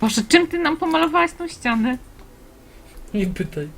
Boże, czym ty nam pomalowałaś tą ścianę? Nie pytaj.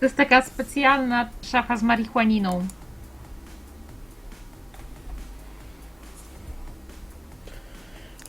To jest taka specjalna szafa z marihuaniną.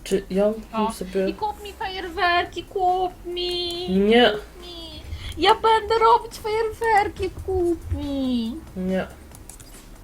Czy ja O, bym sobie... I kup mi fajerwerki, kup mi! Nie, Kup mi! Ja będę robić fajerwerki, kup mi! nie,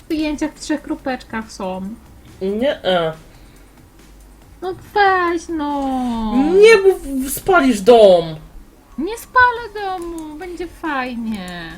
Zdjęcia w trzech kropeczkach są. Nie, e. No weź no! Nie, bo w- spalisz dom. Nie spalę domu, będzie fajnie.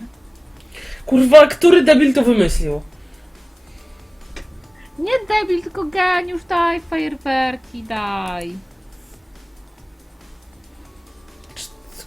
Kurwa, który debil to wymyślił? Nie debil, tylko geniusz, daj fajerwerki, daj.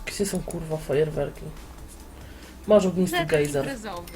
Gdzie są kurwa fajerwerki? Masz ognisty Rzeczy gejzer. imprezowy.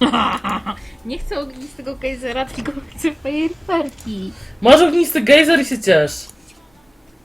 Nie chcę ognistego gejzera, tylko chcę fajerwerki. Masz ognisty gejzer i się ciesz.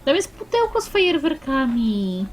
Tam jest pudełko z fajerwerkami.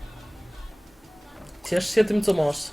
Ciesz się tym, co masz.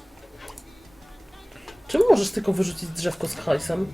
Czemu możesz tylko wyrzucić drzewko z hajsem?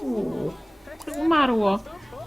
Uuu. Umarło.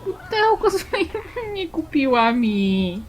Pudełko z fajerwerkami nie kupiła mi.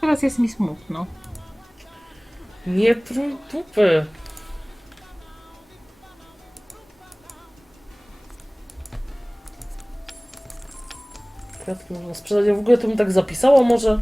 Teraz jest mi smutno. Nie trój dupy. Kwiatki można sprzedać. Ja w ogóle to bym tak zapisała może.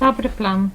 Dobry plan.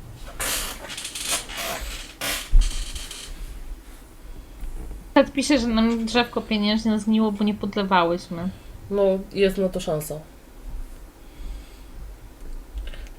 Ted pisze, że nam drzewko pieniężne zgniło, bo nie podlewałyśmy. No, jest na to szansa.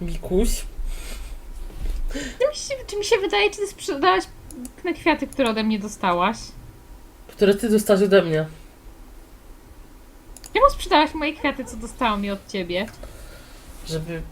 Mikuś? Czy mi się, mi wydaje, czy ty sprzedałaś te kwiaty, które ode mnie dostałaś? Które ty dostałaś ode mnie. Czemu sprzedałaś moje kwiaty, co dostałam je od ciebie? Żeby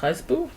hajs był?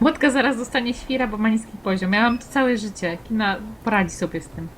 Młotka zaraz dostanie świra, bo ma niski poziom. Ja mam to całe życie. Kina poradzi sobie z tym.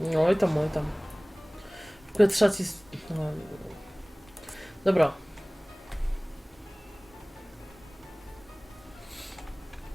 No oj tam, oj tam. W ogóle trzaci... z- No. Dobra.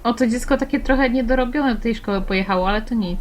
O, to dziecko takie trochę niedorobione do tej szkoły pojechało, ale to nic.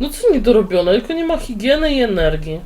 No co niedorobione, tylko nie ma higieny i energii.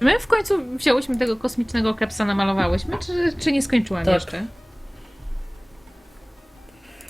My w końcu wzięłyśmy tego kosmicznego kepsa, namalowałyśmy, czy, czy nie skończyłam Tak. jeszcze?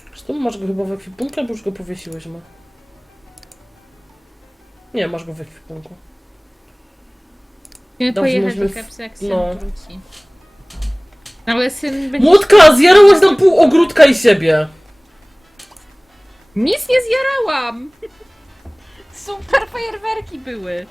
Zresztą masz go chyba w ekwipunku, albo już go powiesiłyśmy. Nie, masz go w ekwipunku. Nie Dobrze, pojechać do w- kepsa, jak syn no. wróci. Ale syn będzie... Młotka, zjarałaś nam pół ogródka i siebie! Nic nie zjarałam! Super fajerwerki były!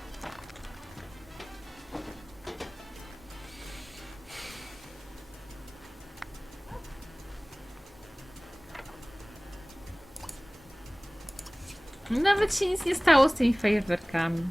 Nawet się nic nie stało z tymi fajerwerkami.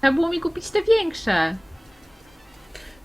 Trzeba było mi kupić te większe.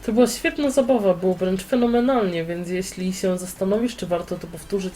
To była świetna zabawa, było wręcz fenomenalnie, więc jeśli się zastanowisz, czy warto to powtórzyć,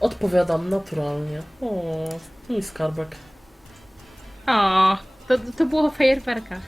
odpowiadam naturalnie. O, mój skarbek. O, to, to było o fajerwerkach.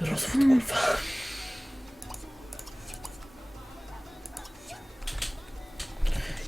Rozwód, kurwa.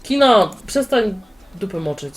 Kina, przestań dupę moczyć.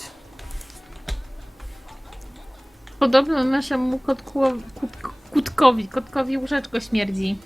Podobno naszemu kotku, kut, kutkowi, kotkowi łóżeczko śmierdzi.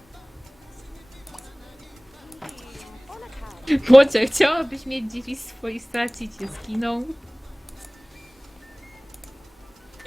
Młocie, chciałabyś mieć dziewictwo i stracić je z kiną?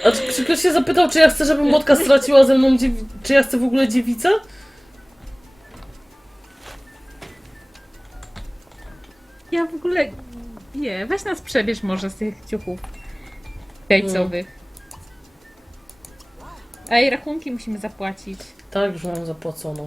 A czy, czy ktoś się zapytał, czy ja chcę, żeby Motka straciła ze mną dziewi- Czy ja chcę w ogóle dziewicę? Ja w ogóle... Nie, weź nas przebierz może z tych ciuchów jajcowych. Ej, rachunki musimy zapłacić. Tak, już mam zapłacono.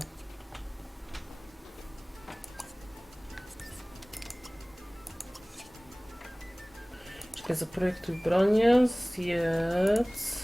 Czekaj, zaprojektuj branie, zjedz.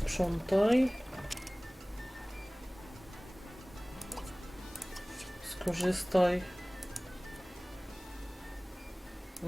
Sprzątaj. Skorzystaj.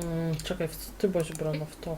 Mm, czekaj, w co ty byłaś ubrana w to?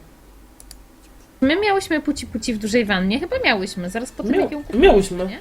My miałyśmy puci puci w dużej wannie. Chyba miałyśmy. Zaraz potem Miał- jak ją kupimy, miałyśmy. nie?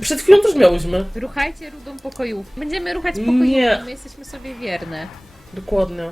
Przed chwilą też miałyśmy. Ruchajcie rudą pokojów. Będziemy ruchać Nie. pokojów, my jesteśmy sobie wierne. Dokładnie.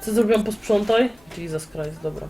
Co zrobiłam posprzątaj? Jesus Christ, dobra.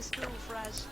Still fresh,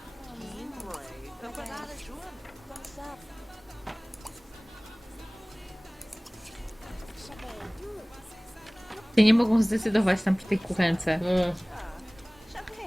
Ty nie mogą zdecydować tam przy tej kuchence. Mm.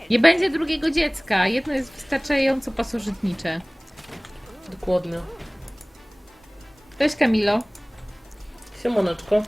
Nie będzie drugiego dziecka. Jedno jest wystarczająco pasożytnicze. Dokładnie. Cześć Kamilo. Siemaneczko.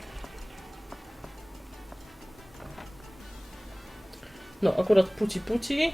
No, akurat puci puci.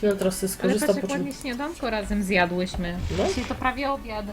Teraz sobie Ale skorzysta, patrz po jak czym... ładnie śniadanko razem zjadłyśmy. No. Dzisiaj to prawie obiad.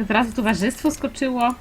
Od razu towarzystwo skoczyło.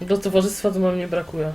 Do towarzystwa to nam nie brakuje.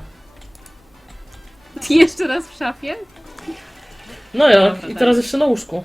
Jeszcze raz w szafie? No jak? I teraz jeszcze na łóżku.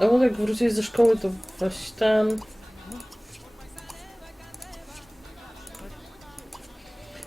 A bo jak wróciłeś ze szkoły, to weź ten...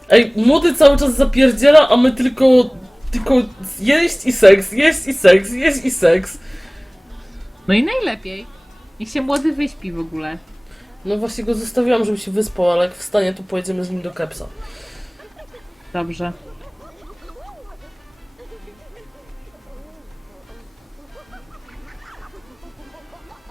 Ej, młody cały czas zapierdziela, a my tylko... Tylko jeść i seks, jeść i seks, jeść i seks. No i najlepiej. Niech się młody wyśpi w ogóle. No właśnie go zostawiłam, żeby się wyspał, ale jak wstanie, to pojedziemy z nim do Kepsa. Dobrze.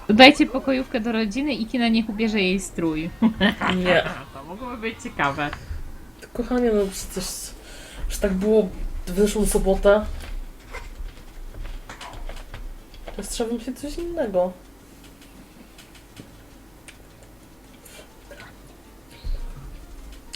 Dodajcie pokojówkę do rodziny i kina niech ubierze jej strój. Nie. To mogłoby być ciekawe. Kochanie, no przecież... Że tak było w zeszłą sobotę. Teraz trzeba wymyślić coś innego.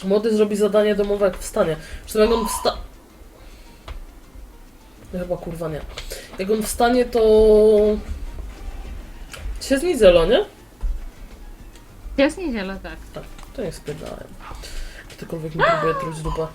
Młody zrobi zadanie domowe jak wstanie. Zresztą jak on wsta... Chyba kurwa nie. Jak on wstanie to... Się z niedziela, nie? Jest niedziela, tak. Tak, to nie spierdalałem. Ktokolwiek mi próbuje truć dupę.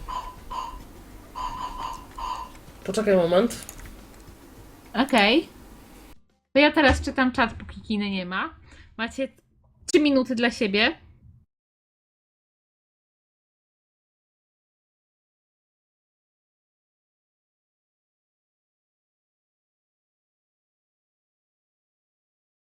Poczekaj moment. Okej. To ja teraz czytam czat, póki kiny nie ma. Macie 3 minuty dla siebie.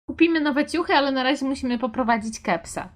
Kupimy nowe ciuchy, ale na razie musimy poprowadzić kepsa.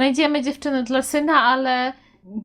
Znajdziemy dziewczynę dla syna, ale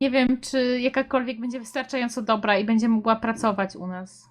nie wiem, czy jakakolwiek będzie wystarczająco dobra i będzie mogła pracować u nas.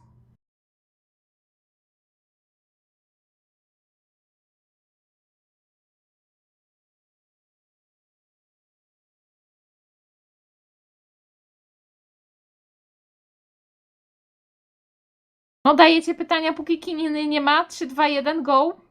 No, dajecie pytania, póki kininy nie ma. 3, 2, 1, go.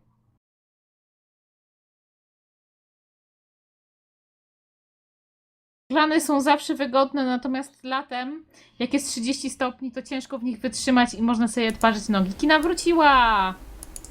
Glany są zawsze wygodne, natomiast latem, jak jest 30 stopni, to ciężko w nich wytrzymać i można sobie odparzyć nogi. Kina wróciła!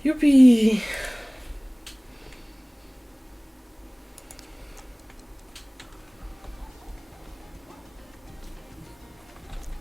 Jupi!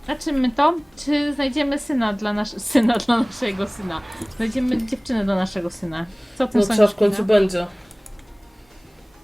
Zobaczymy to, czy znajdziemy syna dla, nasz... syna dla naszego syna. Znajdziemy dziewczynę dla naszego syna. Co ty No sądzisz, trzeba w końcu Kina? będzie.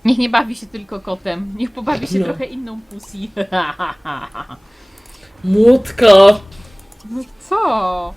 Niech nie bawi się tylko kotem. Niech pobawi się No. trochę inną pussy. Młotka! no co?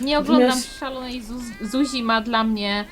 Nie oglądam szalonej Zuz- Zuzi, ma dla mnie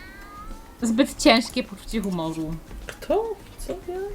zbyt ciężkie poczucie humoru. Kto? Co? Jak?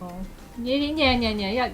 O. Nie, nie, nie, nie, nie. Ja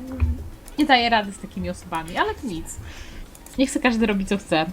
nie daję rady z takimi osobami, ale to nic. Niech sobie każdy robi co chce.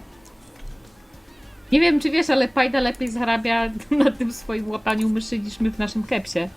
Nie wiem, czy wiesz, ale Pajda lepiej zarabia na tym swoim łapaniu myszy niż my w naszym kepsie.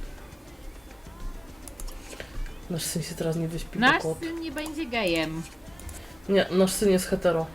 Nasz syn się teraz nie wyśpi, Nasz kot. syn nie będzie gejem. Nie, nasz syn jest hetero.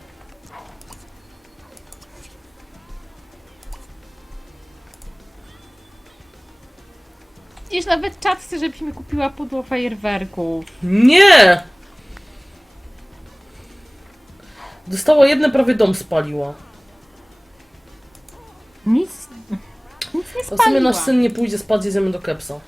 Wiesz, nawet czat chce, żebyś mi kupiła pudło fajerwerków. Nie! Dostała jedne, prawie dom spaliła. Nic, nic nie w sumie spaliła. nasz syn nie pójdzie spać, jedziemy do Kepsa.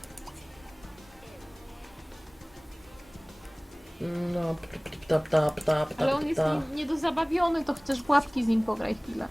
No, tap, tap, tap, Ale on jest tap. nie- niedozabawiony, to chociaż w łapki z nim pograj chwilę.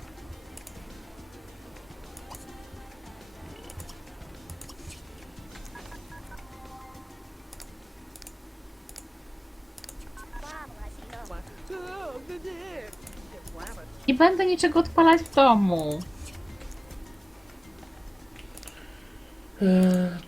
Nie będę niczego odpalać w domu.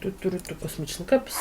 Tu, tu, tu, kosmiczny kaps.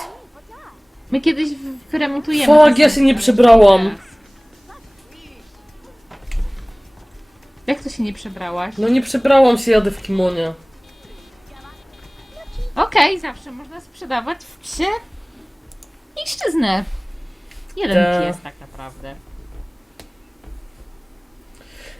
My kiedyś w- wyremontujemy. Fuck, ja się nie przebrałam. Jak to się nie przebrałaś? No nie przebrałam się, jadę w kimonie. Okej, zawsze można sprzedawać w psie niszczyznę. Jeden Tak. pies tak naprawdę.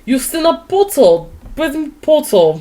Justyna, po co? Powiedz mi, po co?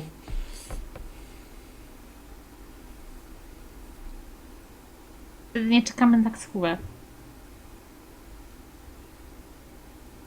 Nie czekamy na taksówkę.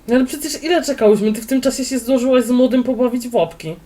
No ale przecież ile czekałyśmy? Ty w tym czasie się zdążyłaś z młodym pobawić w łapki.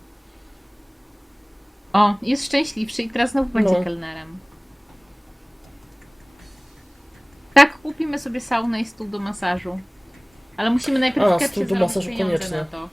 O, jest szczęśliwszy i teraz znowu będzie No. kelnerem. Tak, kupimy sobie saunę i stół do masażu. Ale musimy najpierw A, w kepsie stół do zarobić masażu pieniądze koniecznie. na to.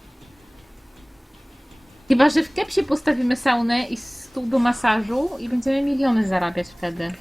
Chyba, że w kepsie postawimy saunę i stół do masażu i będziemy miliony zarabiać wtedy.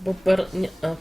Bo nie... A.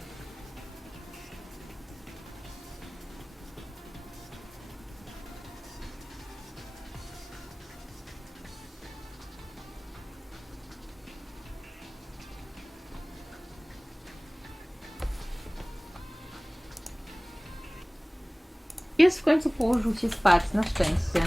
Pies w końcu położył się spać, na szczęście.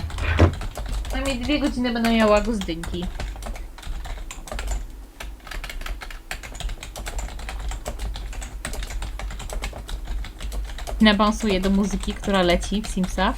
Najmniej dwie godziny będę miała go z dynki. Nabansuję do muzyki, która leci w Simsach.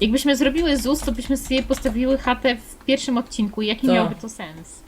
Jakbyśmy zrobiły ZUS, to byśmy sobie postawiły chatę w pierwszym odcinku. Jaki Tak. miałby to sens?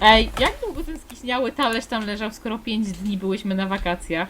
Ej, jak długo ten skiśniały talerz tam leżał, skoro 5 dni byłyśmy na wakacjach?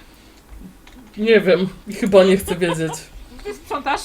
Nie wiem. Chyba nie chcę wiedzieć. Ty sprzątasz?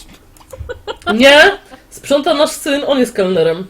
Nie! Sprząta nasz syn, on jest kelnerem.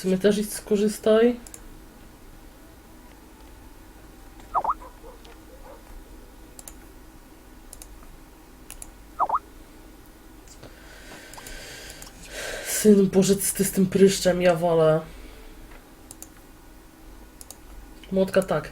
W sumie też idź skorzystaj. Syn, Boże, ty z tym pryszczem, ja wolę. Młotka tak.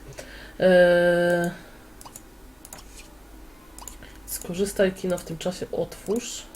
Eee... Skorzystaj kino w tym czasie, otwórz.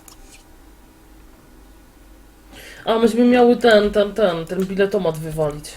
A, myśmy miały ten, ten, ten, ten biletomat wywalić.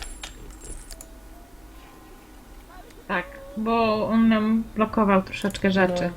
Tak, bo on nam blokował troszeczkę rzeczy.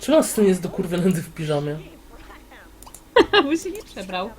Czy nas syn jest do kurwy nędy w piżamie? Bo się nie przebrał.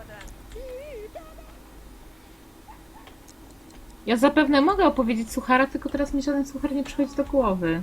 Ja zapewne mogę opowiedzieć suchara, tylko teraz mi żaden suchar nie przychodzi do głowy.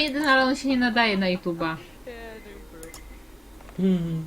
Mam jeden, ale on się nie nadaje na YouTube'a. Hmm.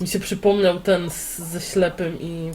Mi się przypomniał ten z, ze ślepym i...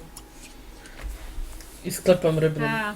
i sklepem rybnym. Tak.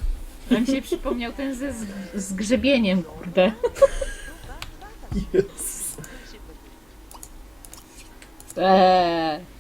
A mi się przypomniał ten ze z, z grzebieniem, kurde. Jezus. Eee.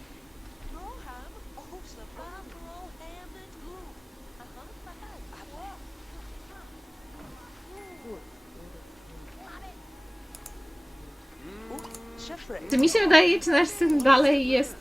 Czy mi się wydaje, czy nasz syn dalej jest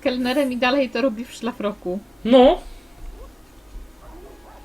kelnerem i dalej to robi w szlafroku? No,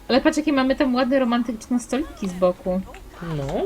Ale patrz, jakie mamy tam ładne, romantyczne stoliki z boku. no.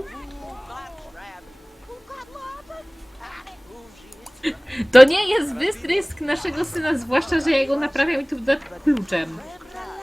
To nie jest wystrysk naszego syna, zwłaszcza, że ja go naprawiam i tu dodatku kluczem.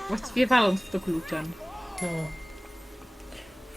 Właściwie waląc w to kluczem. no.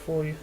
Fuj.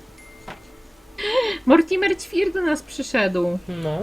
Mortimer Ćwir do nas przyszedł. No.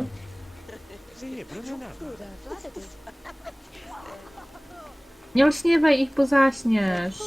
Nie olśniewaj ich, bo zaśniesz.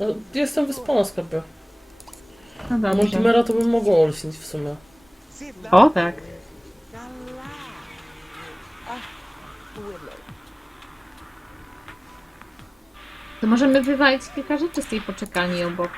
no jestem wyspana sklepie. No dobrze. Mortimera to bym mogła olśnić w sumie. O tak. To możemy wywalić kilka rzeczy z tej poczekalni obok.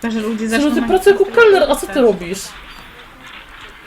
To, że ludzie zaczną... ty na- pracujesz jako kelner, a co ty robisz?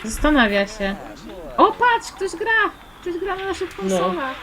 Zastanawia się. O, patrz, ktoś gra! Ktoś gra na naszych No. konsolach.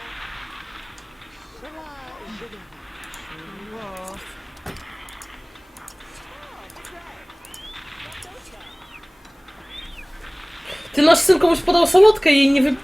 Ty nasz syn komuś podał sałatkę i jej nie wy...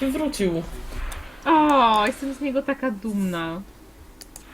wywrócił. O, jestem z niego taka dumna.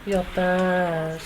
Ja też.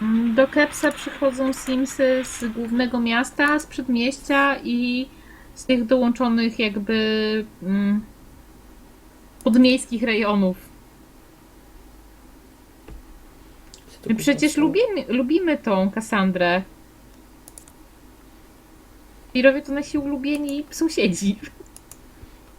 Mm, Do Kepsa przychodzą Simsy z głównego miasta, z przedmieścia i z tych dołączonych jakby mm, podmiejskich rejonów. My przecież lubimy, lubimy tą Kassandrę. I robią to nasi ulubieni sąsiedzi.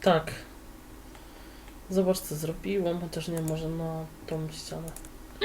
Tak. Zobacz co zrobiłam, chociaż nie może na tą ścianę.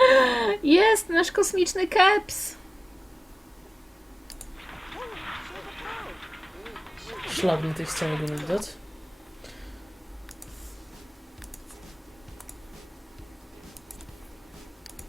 Jest nasz kosmiczny Keps! Szlak na tej ścianie go nie widać.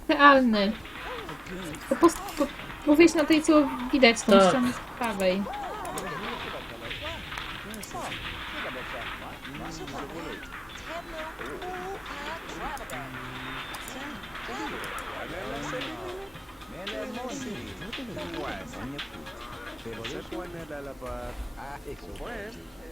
Idealny. To po, po, powiedz na tej, co widać tą Tak. ścianę z prawej.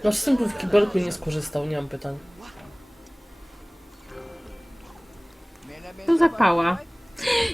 Nasz syn był w kibelku nie skorzystał, nie mam pytań. To zapała.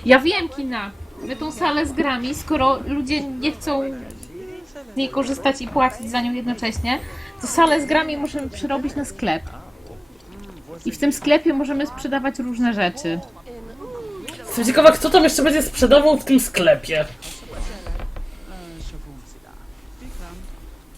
Ja wiem, Kina. My tą salę z grami, skoro ludzie nie chcą z niej korzystać i płacić za nią jednocześnie, to salę z grami możemy przerobić na sklep. I w tym sklepie możemy sprzedawać różne rzeczy. Jestem ciekawa, kto tam jeszcze będzie sprzedawał w tym sklepie.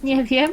Nie wiem.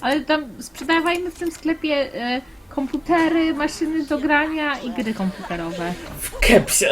Ale tam sprzedawajmy w tym sklepie e, komputery, maszyny do grania i gry komputerowe. W kepsie.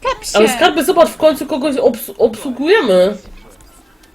Kepsie! Ale skarby, zobacz, w końcu kogoś obs obsługujemy.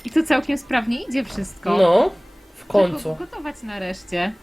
I to całkiem sprawnie idzie wszystko. No, w końcu. gotować nareszcie.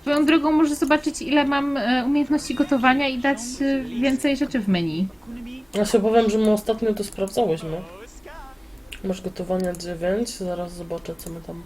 Swoją drogą może zobaczyć ile mam e, umiejętności gotowania i dać e, więcej rzeczy w menu. Ja się powiem, że my ostatnio to sprawdzałyśmy. Masz gotowania 9, zaraz zobaczę co my tam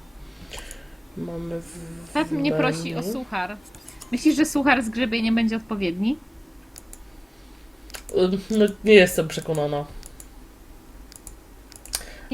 mamy w. w Pat mnie menu. prosi o suchar. Myślisz, że suchar z grzebieniem będzie odpowiedni? Y, No, nie jestem przekonana.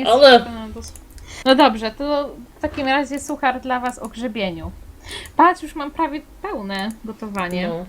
Ale- No dobrze, to w takim razie suchar dla was o grzebieniu. Patrz, już mam prawie pełne gotowanie. No.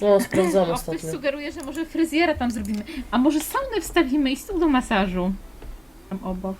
No, sprawdzam O, ktoś ostatnio. sugeruje, że może fryzjera tam zrobimy. A może saunę wstawimy i stół do masażu. Tam obok.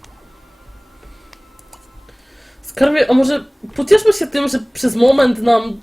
Skarbie, a może pocieszmy się tym, że przez moment nam,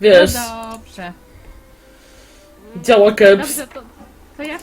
wiesz, No dobrze. działa keps. Dobrze, to, to ja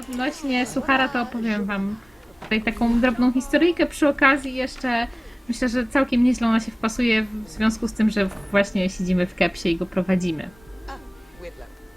odnośnie suchara to opowiem wam tutaj taką drobną historyjkę. Przy okazji jeszcze myślę, że całkiem nieźle ona się wpasuje w związku z tym, że właśnie siedzimy w kepsie i go prowadzimy.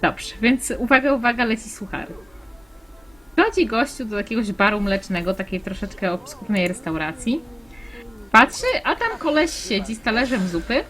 Dobrze, więc uwaga, uwaga, leci suchar. Chodzi gościu do jakiegoś baru mlecznego, takiej troszeczkę obskurnej restauracji. Patrzy, a tam koleś siedzi z talerzem zupy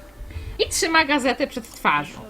i trzyma gazetę przed twarzą.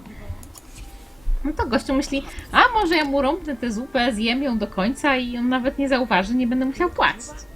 No to gościu myśli, a może ja mu rąbnę tę zupę, zjem ją do końca i on nawet nie zauważy, nie będę musiał płacić.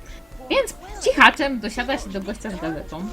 Więc cichaczem dosiada się do gościa z gazetą,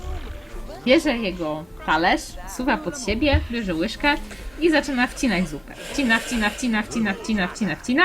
bierze jego talerz, suwa pod siebie, bierze łyżkę i zaczyna wcinać zupę. Wcina, wcina, wcina, wcina, wcina, wcina, wcina.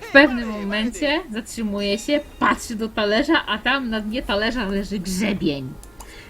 W pewnym momencie zatrzymuje się, patrzy do talerza, a tam na dnie talerza leży grzebień.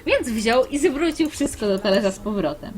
Więc wziął i zwrócił wszystko do talerza z powrotem.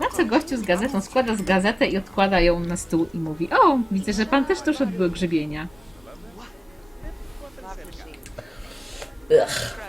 Na co gościu z gazetą składa z gazetę i odkłada ją na stół i mówi: O, widzę, że pan też doszedł do grzebienia. Ech.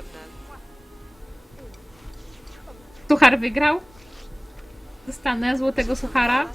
Suchar wygrał. Dostanę złotego suchara.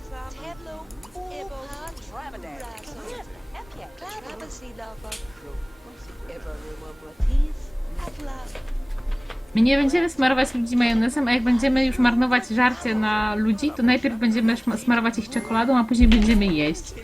My nie będziemy smarować ludzi majonezem, a jak będziemy już marnować żarcie na ludzi, to najpierw będziemy smarować ich czekoladą, a później będziemy jeść.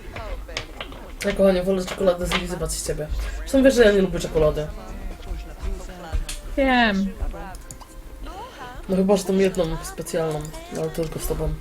Ja kochanie, wolę czekoladę zlizywać z ciebie. Zresztą wiesz, że ja nie lubię czekolady. Wiem. No chyba, że tą jedną specjalną, ale tylko z tobą.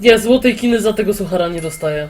Nie, złotej kiny za tego suchara nie dostaję.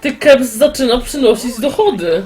Ty Keps zaczyna przynosić dochody.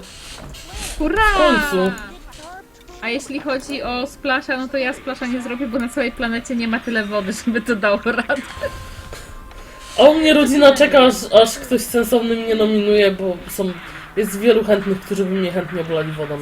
Hurra! W końcu. A jeśli chodzi o splasza, no to ja splasza nie zrobię, bo na całej planecie nie ma tyle wody, żeby to dało radę. U mnie rodzina czeka, aż, aż ktoś sensowny mnie nominuje, bo są, jest wielu chętnych, którzy by mnie chętnie oblali wodą.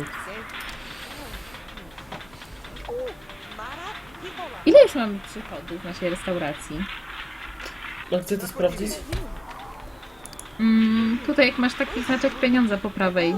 Ile już mamy przychodów w naszej restauracji? A gdzie to sprawdzić? Mm, tutaj jak masz taki znaczek pieniądza po prawej,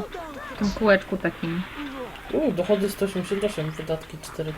w tym kółeczku takim. U, dochody 188, wydatki 4.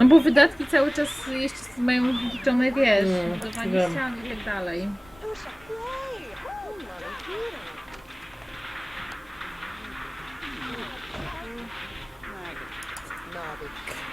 No bo wydatki cały czas jeszcze mają wliczone, wiesz, Mm, budowanie wiem. ścian i tak dalej.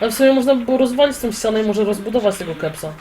Ale w sumie można by było rozwalić tą ścianę i może rozbudować tego kepsa.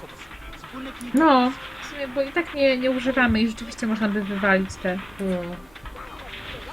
No, w sumie, bo i tak nie, nie używamy i rzeczywiście można by wywalić te Hmm.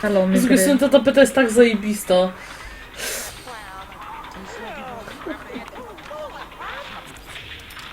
Talony Z drugiej gry. strony ta tapeta jest tak zajebista.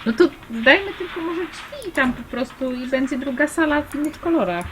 No to dajmy tylko może drzwi tam po prostu i będzie druga sala w innych kolorach.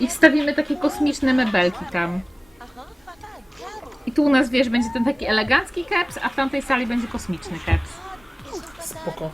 I wstawimy takie kosmiczne mebelki tam. I tu u nas, wiesz, będzie ten taki elegancki caps, a w tamtej sali będzie kosmiczny caps. Spoko.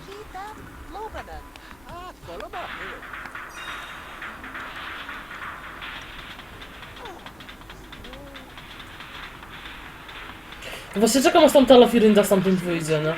Właśnie czekam aż tam ta Lafirinda stamtąd wyjdzie, nie?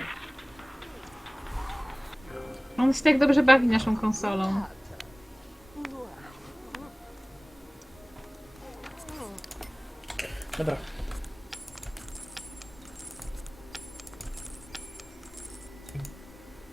On się tak dobrze bawi naszą konsolą. Dobra.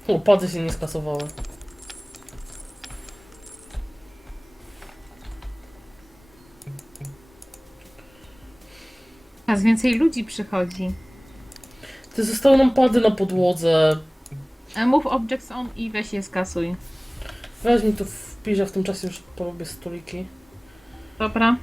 O, pady się nie skasowały. Coraz więcej ludzi przychodzi. Ty zostały nam pady na podłodze. E, Move objects on i weź je skasuj. Weź mi tu wpisz, a w tym czasie już porobię stoliki. Dobra?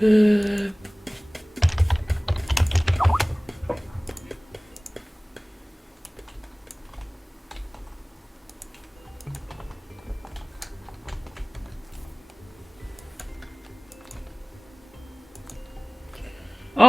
Yy,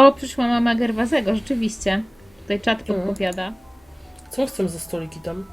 O, przyszła mama Gerwazego, rzeczywiście. Tutaj czat Mhm. podpowiada. Co chcemy za stoliki tam?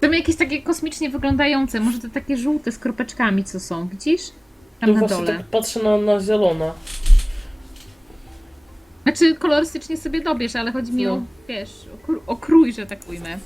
To jakieś takie kosmicznie wyglądające, może to takie żółte z kropeczkami, co są, widzisz? Tam No na właśnie dole. tak patrzę na, na zielone. Znaczy, kolorystycznie sobie dobierz, ale chodzi mi o, No. wiesz, o, o krój, że tak ujmę.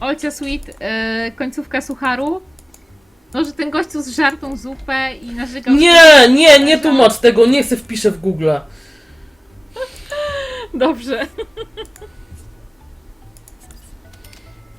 Olcia Sweet, e, końcówka sucharu. No, że ten gościu zżarł tą zupę i narzekał... Nie, nie, nie tłumacz tego, nie chcę wpiszę w Google. Dobrze.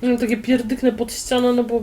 No takie pierdyknę pod ścianę, no bo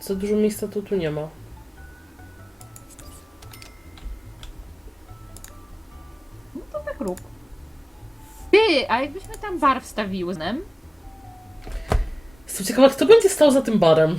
za dużo miejsca tu, tu nie ma. To tak rób. Ty, a jakbyśmy tam bar wstawiły z nim? Jestem ciekawa, kto będzie stał za tym barem.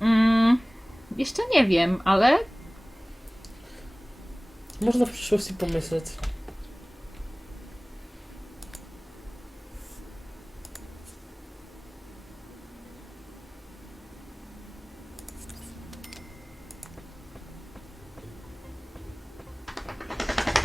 Mm, jeszcze nie wiem, ale Można w przyszłości pomyśleć.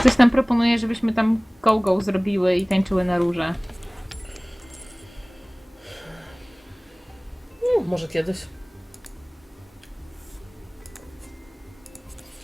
Coś tam proponuje, żebyśmy tam go-go zrobiły i tańczyły na róże. No, może kiedyś.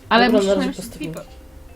Ale Dobra, musisz na nam drzwi postawimy. po-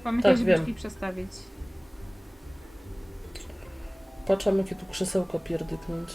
pamiętaj, Tak, żeby wiem. drzwi przestawić. Patrzam, jakie tu krzesełka pierdyknąć.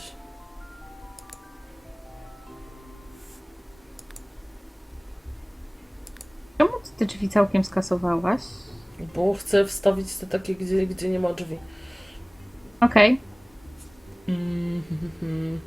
Czemu ty drzwi całkiem skasowałaś? Bo chcę wstawić te takie, gdzie, gdzie nie ma drzwi. Okej. Mm,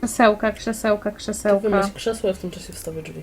Krzesełka, krzesełka, To krzesełka. wymyśl krzesło, ja w tym czasie wstawię drzwi.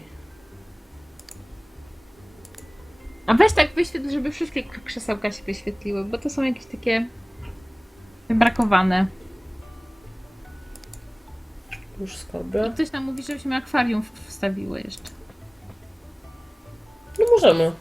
A weź tak wyświetl, żeby wszystkie krzesełka się wyświetliły, bo to są jakieś takie brakowane. Już I skarbę. ktoś nam mówi, żebyśmy akwarium wstawiły jeszcze. No możemy.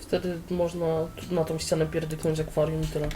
Wtedy można na tą ścianę pierdyknąć akwarium i tyle.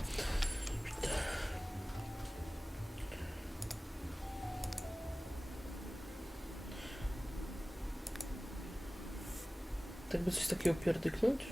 Tak by coś takiego pierdyknąć?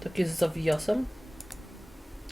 Takie z zawijasem?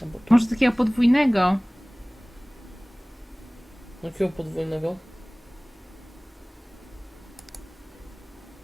Albo tu. Może takiego podwójnego. Jakiego podwójnego?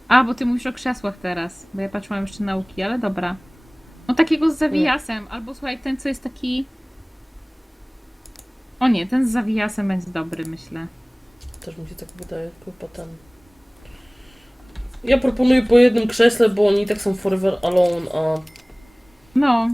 A, bo ty mówisz o krzesłach teraz, bo ja patrzyłam jeszcze nauki, ale dobra. No takiego z zawijasem, albo słuchaj, ten co jest taki... O nie, ten z zawijasem będzie dobry, myślę. Też mi się tak wydaje, chyba ten. Ja proponuję po jednym krześle, bo oni i tak są forever alone, a No,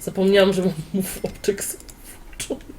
zapomniałam, że mam move objects włączony.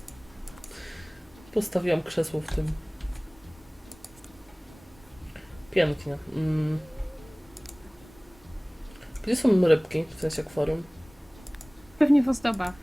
Postawiłam krzesło w tym. Pięknie. Mm. Gdzie są rybki, w sensie akwarium? pewnie w ozdobach.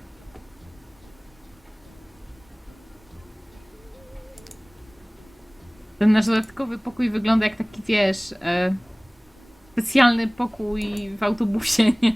Ten nasz dodatkowy pokój wygląda jak taki, wiesz, e, specjalny pokój w autobusie, nie?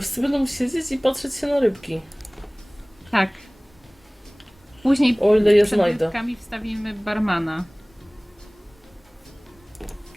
Wszyscy będą siedzieć i patrzeć się na rybki. Tak. Później O ile je przed znajdę. rybkami wstawimy barmana.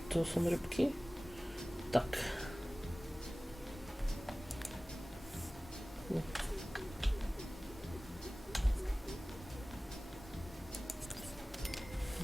Tu są rybki? Tak.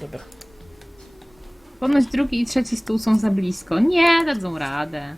Dobra. Ponoć drugi i trzeci stół są za blisko. Nie, dadzą radę.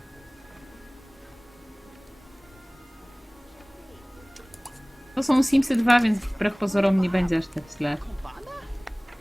To są Simsy 2, więc wbrew pozorom nie będzie aż tak źle.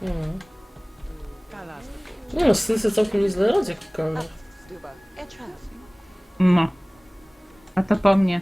Mhm. Nie no, Sinsy całkiem nieźle radzi jak. No. A to po mnie.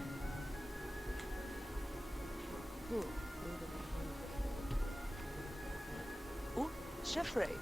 Chefray.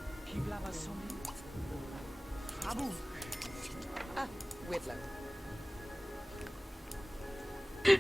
Ah.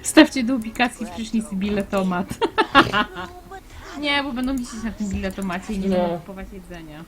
Wstawcie do ubikacji w prysznic biletomat. nie, bo będą wisieć na tym biletomacie i nie będą kupować jedzenia.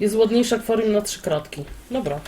Jest ładniejsze akwarium na trzy kratki. Dobra.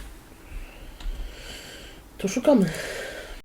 To szukamy.